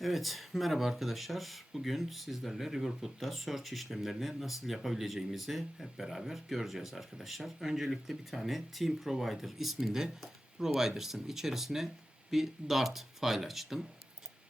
Evet, merhaba arkadaşlar. Bugün sizlerle Riverpod'da search işlemlerini nasıl yapabileceğimizi hep beraber göreceğiz arkadaşlar. Öncelikle bir tane Team Provider isminde Providers'ın içerisine bir Dart file açtım.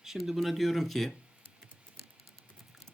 Şimdi buna diyorum ki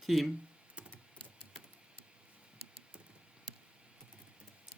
Team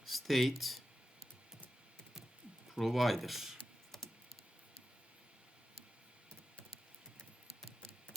State Provider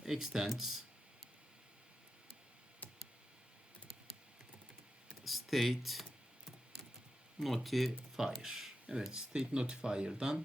extends state notifier. Evet, state notifier'dan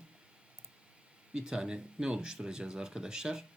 bir tane ne oluşturacağız arkadaşlar?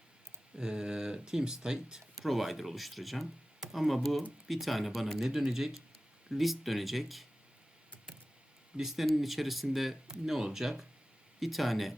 Ee, team state provider oluşturacağım. Ama bu bir tane bana ne dönecek? List dönecek. Listenin içerisinde ne olacak? Bir tane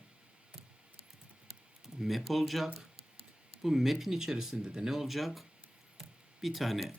map olacak. Bu map'in içerisinde de ne olacak? Bir tane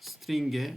string'e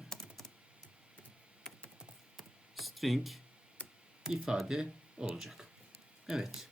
string ifade olacak. Evet.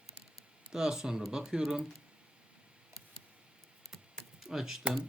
Daha sonra bakıyorum. Açtım.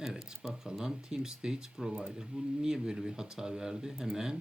Evet bakalım. Team State Provider. Bu niye böyle bir hata verdi? Hemen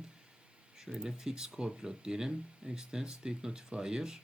şöyle fix copilot diyelim. Extend State Notifier.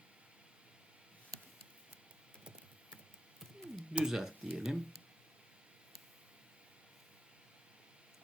Düzelt diyelim.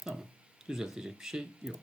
Tamam. Düzeltecek bir şey yok.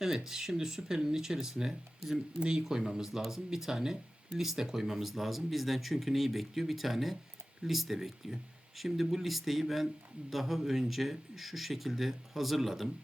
Evet. Şimdi süperinin içerisine bizim neyi koymamız lazım? Bir tane liste koymamız lazım. Bizden çünkü neyi bekliyor? Bir tane liste bekliyor. Şimdi bu listeyi ben daha önce şu şekilde hazırladım.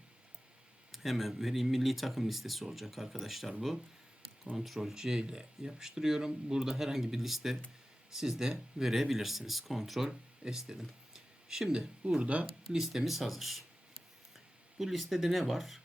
Hemen vereyim. Milli takım listesi olacak arkadaşlar bu. Ctrl C ile yapıştırıyorum. Burada herhangi bir liste siz de verebilirsiniz. Kontrol S dedim. Şimdi burada listemiz hazır. Bu listede ne var?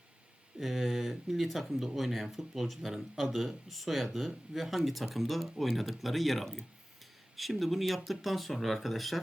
Ee, milli takımda oynayan futbolcuların adı, soyadı ve hangi takımda oynadıkları yer alıyor. Şimdi bunu yaptıktan sonra arkadaşlar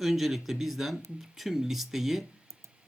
öncelikle bizden tüm listeyi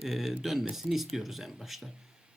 e, dönmesini istiyoruz en başta.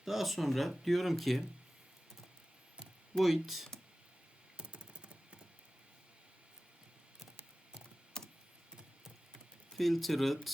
Daha sonra diyorum ki void filtered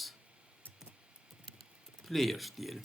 player diyelim.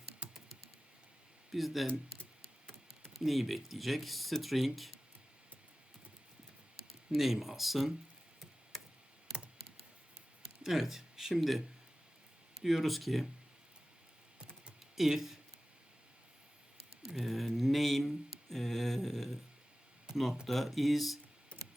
Bizden neyi bekleyecek? String name alsın. Evet. Şimdi diyoruz ki if e, name e, nokta is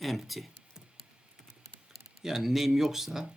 empty yani name yoksa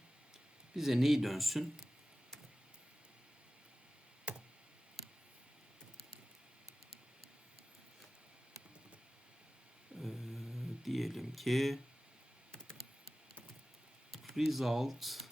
bize neyi dönsün? Ee, diyelim ki result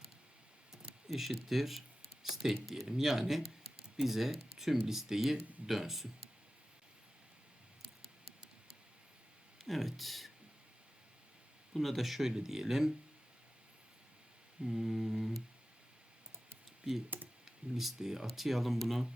eşittir state diyelim. Yani bize tüm listeyi dönsün. Evet. Buna da şöyle diyelim. Hmm, bir listeye atayalım bunu.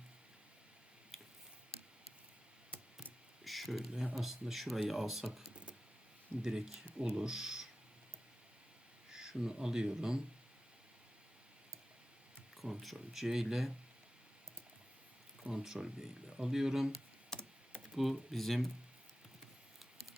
Şöyle aslında şurayı alsak direkt olur. Şunu alıyorum. Ctrl C ile Ctrl V ile alıyorum. Bu bizim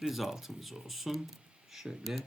result'ımız olsun. Şöyle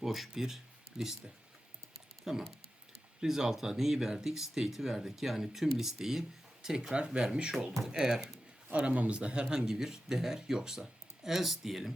boş bir liste. Tamam. Result'a neyi verdik? State'i verdik. Yani tüm listeyi tekrar vermiş olduk. Eğer aramamızda herhangi bir değer yoksa. Else diyelim.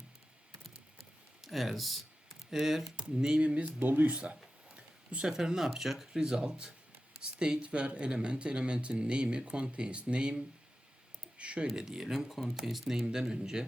Else. Eğer name'imiz doluysa bu sefer ne yapacak? Result state ver element. Elementin name'i contains name. Şöyle diyelim. Contains name'den önce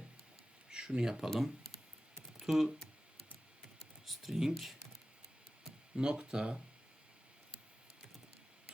şunu yapalım. To string nokta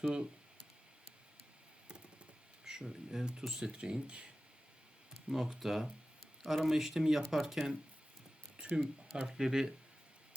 to şöyle to string nokta arama işlemi yaparken tüm harfleri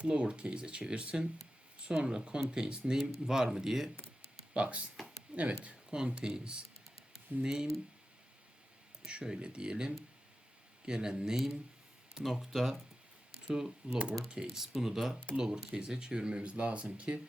lowercase'e çevirsin. Sonra contains name var mı diye baksın. Evet, contains name şöyle diyelim. Gelen name nokta to lowercase. Bunu da lowercase'e çevirmemiz lazım ki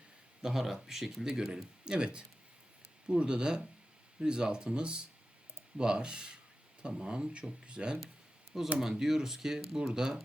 daha rahat bir şekilde görelim. Evet. Burada da result'ımız var. Tamam. Çok güzel. O zaman diyoruz ki burada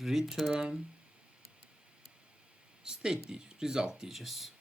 return state diyeceğiz. Result diyeceğiz.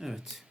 Evet.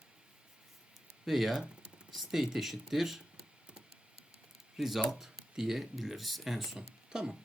Veya state eşittir result diyebiliriz en son. Tamam.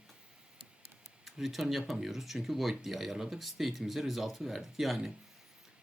Return yapamıyoruz çünkü void diye ayarladık. State'imize result'ı verdik. Yani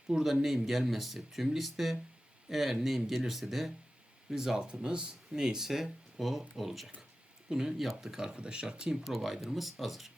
burada name gelmezse tüm liste, eğer name gelirse de result'ımız neyse o olacak. Bunu yaptık arkadaşlar. Team provider'ımız hazır.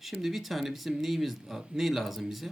Şimdi bir tane bizim neyimiz ne lazım bize?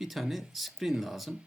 Bir tane screen lazım.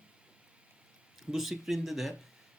Bu screen'de de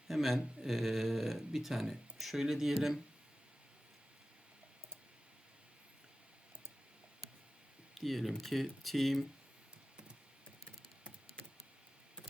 hemen eee, bir tane şöyle diyelim. Diyelim ki team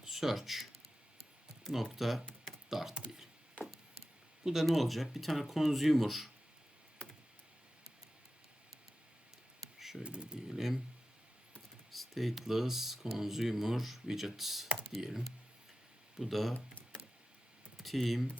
search nokta dart diyelim. Bu da ne olacak? Bir tane consumer şöyle diyelim. Stateless consumer widget diyelim. Bu da team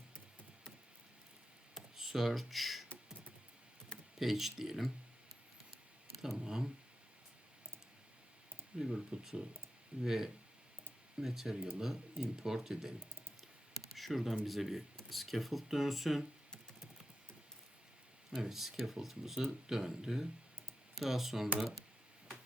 search page diyelim. Tamam. Riverput'u ve material'ı import edelim. Şuradan bize bir scaffold dönsün. Evet scaffold'ımızı döndü. Daha sonra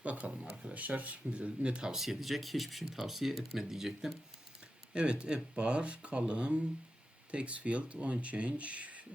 bakalım arkadaşlar bize ne tavsiye edecek? Hiçbir şey tavsiye etme diyecektim. Evet app bar, column, text field, on change,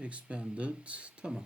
expanded. Tamam.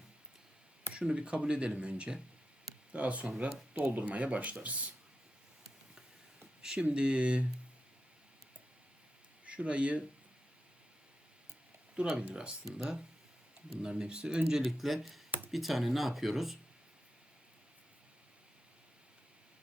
Şunu bir kabul edelim önce. Daha sonra doldurmaya başlarız. Şimdi şurayı durabilir aslında. Bunların hepsi. Öncelikle bir tane ne yapıyoruz?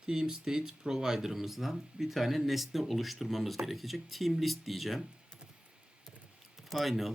Team State Provider'ımızdan bir tane nesne oluşturmamız gerekecek. Team List diyeceğim. Final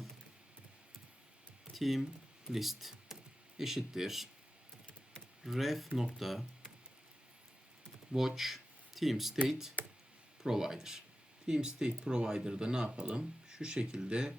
Team List eşittir. Ref nokta Watch Team State Provider. Team State Provider'da ne yapalım? Şu şekilde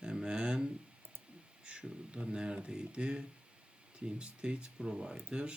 hemen şurada neredeydi? Team State Provider.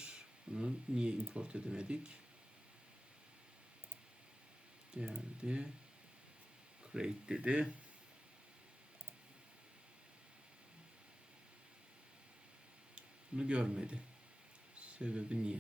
Bunu niye import edemedik? Geldi. Create dedi. Bunu görmedi. Sebebi niye?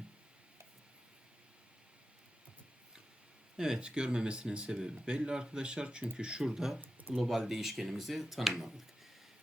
Evet, görmemesinin sebebi belli arkadaşlar. Çünkü şurada global değişkenimizi tanımladık.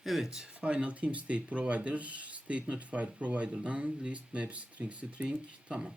Evet, final team state provider, state notified provider'dan list map string string tamam.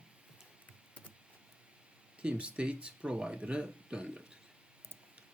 Team state provider'ı döndürdük.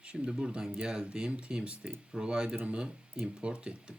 Şimdi buradan geldiğim team state provider'ımı import ettim.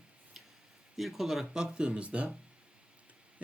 İlk olarak baktığımızda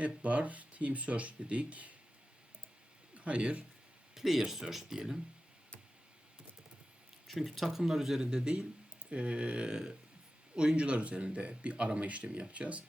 app bar team search dedik. Hayır, player search diyelim. Çünkü takımlar üzerinde değil, eee oyuncular üzerinde bir arama işlemi yapacağız.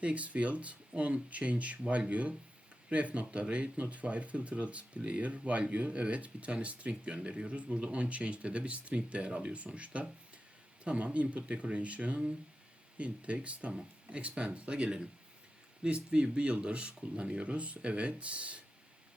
Text field on change value ref nokta rate notifier filtered player value evet bir tane string gönderiyoruz. Burada on change'de de bir string değer alıyor sonuçta. Tamam input decoration int text tamam. Expanded'a gelelim. List view builder kullanıyoruz. Evet.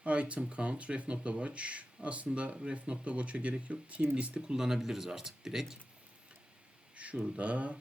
Item count ref nokta watch aslında ref nokta watch'a gerek yok. Team listi kullanabiliriz artık direkt. Şurada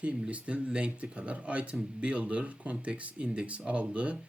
team listin length'i kadar item builder context index aldı.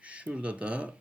Şurada da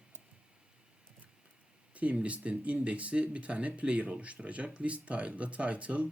team listin indeksi bir tane player oluşturacak. List tile'da title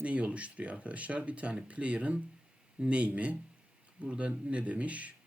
neyi oluşturuyor arkadaşlar? Bir tane player'ın name'i. Burada ne demiş?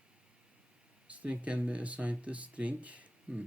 String can be assigned to string. Hmm.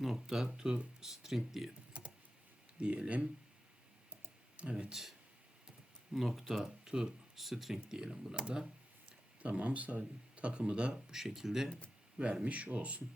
Nokta to string diye diyelim. Evet nokta to string diyelim buna da. Tamam takımı da bu şekilde vermiş olsun.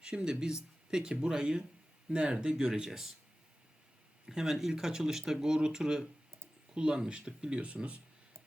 Şimdi biz peki burayı nerede göreceğiz? Hemen ilk açılışta Go Router'ı kullanmıştık biliyorsunuz.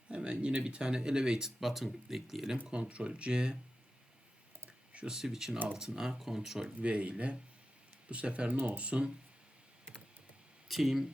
Hemen yine bir tane elevated button ekleyelim. Ctrl C. Şu switch'in altına Ctrl V ile bu sefer ne olsun? Team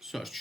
Search.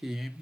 Team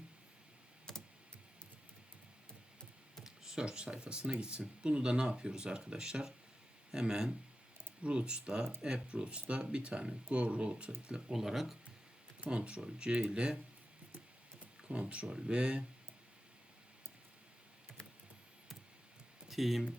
Search sayfasına gitsin. Bunu da ne yapıyoruz arkadaşlar? Hemen Roots'ta, App Roots'ta bir tane Go Route olarak Ctrl C ile Ctrl V Team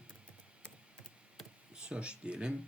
Search diyelim.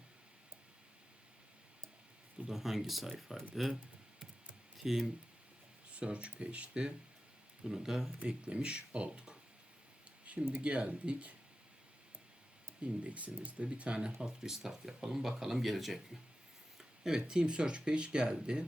Bu da hangi sayfaydı? Team Search Page'ti. Bunu da eklemiş olduk. Şimdi geldik. indeksimizde bir tane hot restart yapalım. Bakalım gelecek mi? Evet Team Search Page geldi.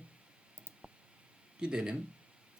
Gidelim.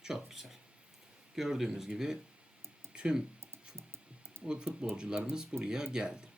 Çok güzel. Gördüğünüz gibi tüm o futbolcularımız buraya geldi.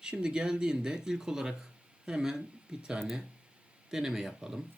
Şimdi geldiğinde ilk olarak hemen bir tane deneme yapalım.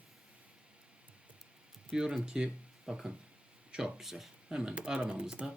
Diyorum ki bakın çok güzel. Hemen aramamızda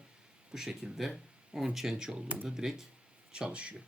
bu şekilde on change olduğunda direkt çalışıyor.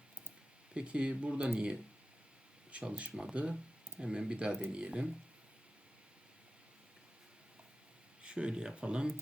Peki burada niye çalışmadı? Hemen bir daha deneyelim. Şöyle yapalım.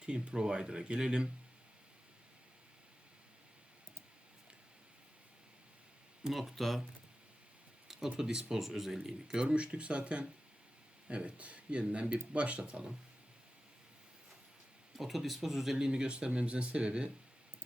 Team Provider'a gelelim. Nokta Auto özelliğini görmüştük zaten. Evet. Yeniden bir başlatalım. Auto özelliğini göstermemizin sebebi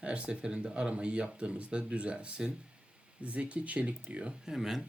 her seferinde aramayı yaptığımızda düzelsin. Zeki Çelik diyor. Hemen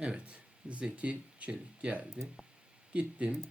Evet. Zeki Çelik geldi. Gittim.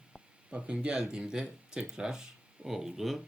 Bakın geldiğimde tekrar oldu.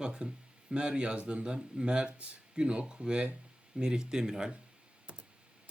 Bakın Mer yazdığında Mert Günok ve Merih Demiral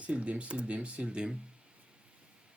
sildim, sildim, sildim.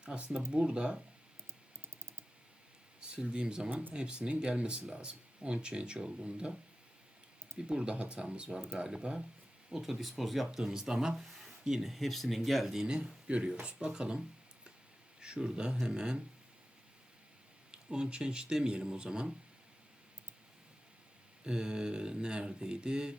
Aslında burada sildiğim zaman hepsinin gelmesi lazım. On change olduğunda. Bir burada hatamız var galiba. Auto dispose yaptığımızda ama yine hepsinin geldiğini görüyoruz. Bakalım. Şurada hemen on change demeyelim o zaman. Ee, neredeydi?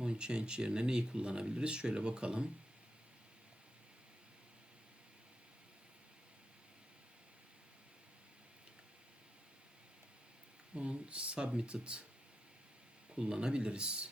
On change yerine neyi kullanabiliriz? Şöyle bakalım. On submitted kullanabiliriz.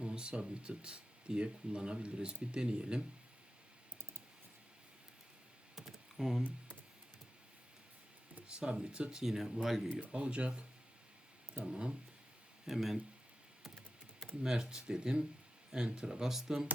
On submitted diye kullanabiliriz. Bir deneyelim. On submitted yine value'yu alacak. Tamam. Hemen Mert dedim. Enter'a bastım.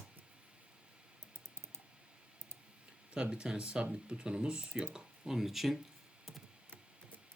Tabi bir tane submit butonumuz yok. Onun için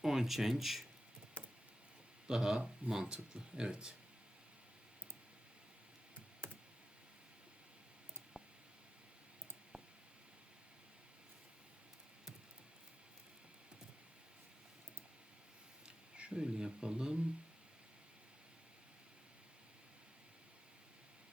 on change daha mantıklı. Evet. Şöyle yapalım.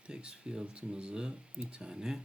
Text field'ımızı bir tane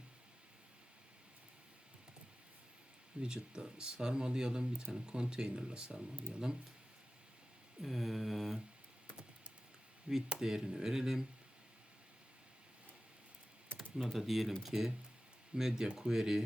widget'ta sarmalayalım. Bir tane container'la sarmalayalım. Ee, width değerini verelim. Buna da diyelim ki media query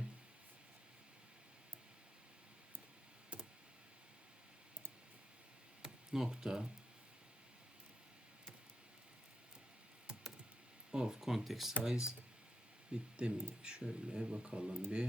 nokta of context size bitti mi? Şöyle bakalım bir.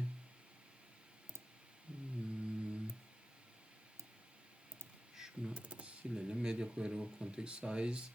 Hmm. Şunu silelim. Media query of context size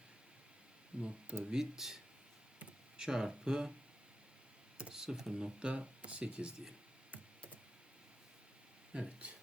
nokta width çarpı 0.8 diyelim. Evet.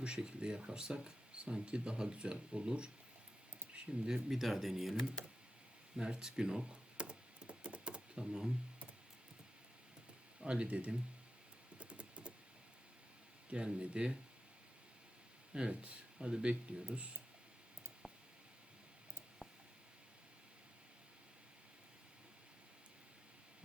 Bu şekilde yaparsak sanki daha güzel olur. Şimdi bir daha deneyelim. Mert Günok. Tamam. Ali dedim. Gelmedi. Evet. Hadi bekliyoruz.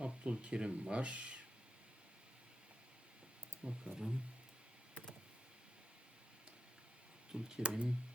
Abdülkerim var. Bakalım. Abdülkerim.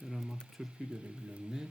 Kerem Aktürk'ü görebilen mi?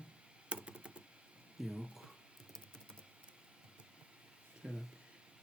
Yok. Kerem.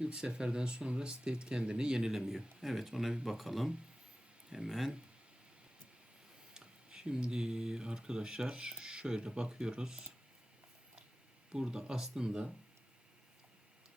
İlk seferden sonra state kendini yenilemiyor. Evet ona bir bakalım. Hemen. Şimdi arkadaşlar şöyle bakıyoruz. Burada aslında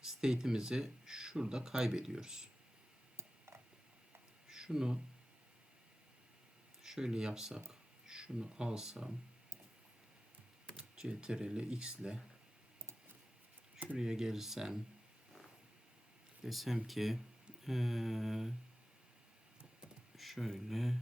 state'imizi şurada kaybediyoruz. Şunu şöyle yapsak, şunu alsam CTRL X ile şuraya gelsem desem ki şöyle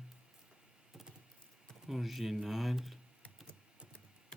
orijinal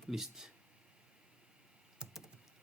list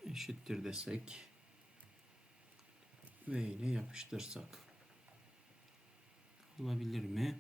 eşittir desek ve ile yapıştırsak olabilir mi?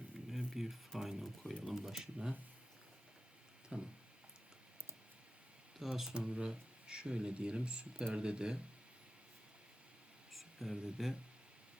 Şöyle bir final koyalım başına. Tamam. Daha sonra şöyle diyelim süperde de süperde de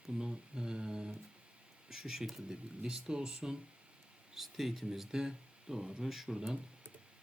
bunu eee, şu şekilde bir liste olsun. State'imiz de doğru şuradan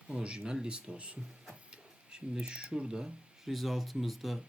orijinal liste olsun. Şimdi şurada result'ımızda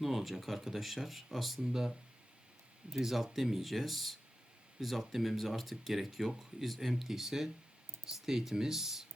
ne olacak arkadaşlar? Aslında result demeyeceğiz. Result dememize artık gerek yok. Is empty ise state'imiz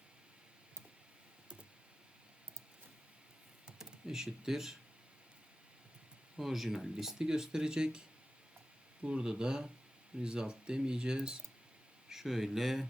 eşittir. Orijinal listi gösterecek. Burada da result demeyeceğiz. Şöyle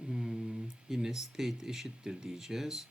hmm, yine state eşittir diyeceğiz.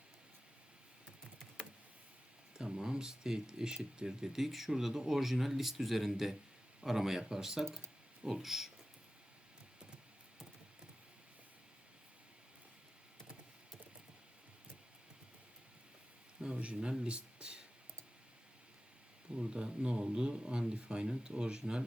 Tamam state eşittir dedik. Şurada da orijinal list üzerinde arama yaparsak olur. Orijinal list. Burada ne oldu? Undefined orijinal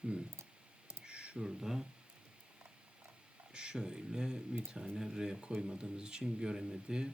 Hmm. Şurada şöyle bir tane R koymadığımız için göremedi.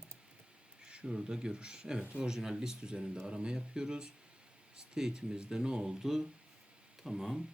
Şurada görür. Evet orijinal list üzerinde arama yapıyoruz. State'imizde ne oldu? Tamam.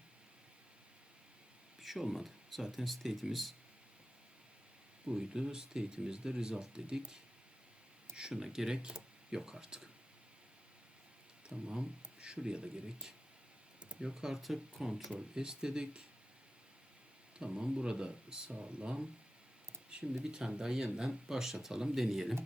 Bir şey olmadı. Zaten state'imiz buydu. State'imizde result dedik. Şuna gerek yok artık. Tamam. Şuraya da gerek yok artık. Ctrl S dedik. Tamam burada sağlam. Şimdi bir tane daha yeniden başlatalım. Deneyelim.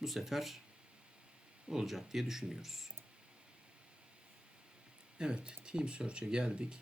Bu sefer olacak diye düşünüyoruz. Evet. Team Search'e geldik.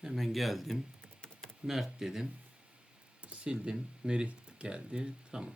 Hemen geldim. Mert dedim. Sildim. Merih geldi. Tamam.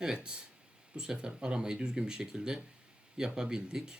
Evet. Bu sefer aramayı düzgün bir şekilde yapabildik.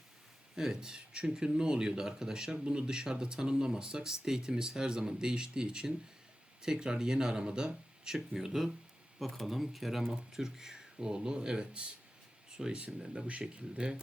Evet. Çünkü ne oluyordu arkadaşlar? Bunu dışarıda tanımlamazsak state'imiz her zaman değiştiği için tekrar yeni aramada çıkmıyordu. Bakalım Kerem Aktürkoğlu evet soy isimlerinde bu şekilde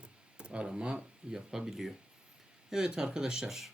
arama yapabiliyor. Evet arkadaşlar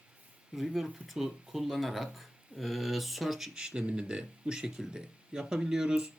Riverput'u kullanarak e, search işlemini de bu şekilde yapabiliyoruz.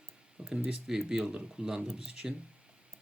Bakın list ve builder'ı kullandığımız için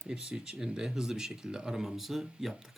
hepsi için de hızlı bir şekilde aramamızı yaptık.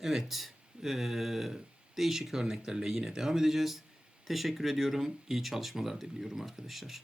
Evet, e, değişik örneklerle yine devam edeceğiz. Teşekkür ediyorum. İyi çalışmalar diliyorum arkadaşlar.